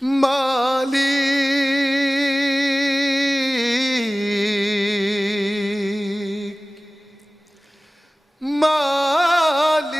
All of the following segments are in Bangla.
মালিক মালিক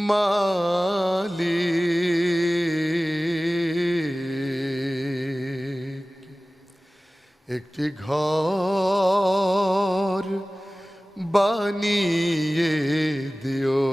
মালিক একটি ঘর বানিয়ে দিও।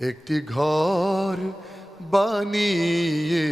একটি ঘর বানিয়ে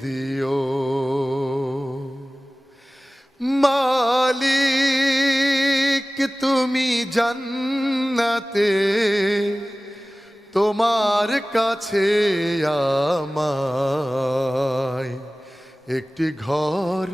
দিও। মালিক, তুমি জান্নাতে, তোমার কাছে আমায় একটি ঘর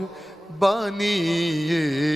বানিয়ে